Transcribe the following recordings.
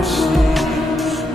মানুষ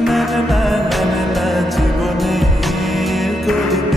না না না না জীবনের গলিতে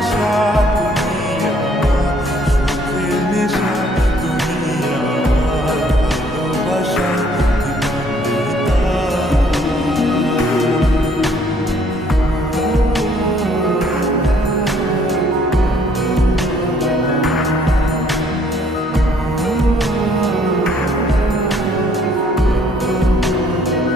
passion.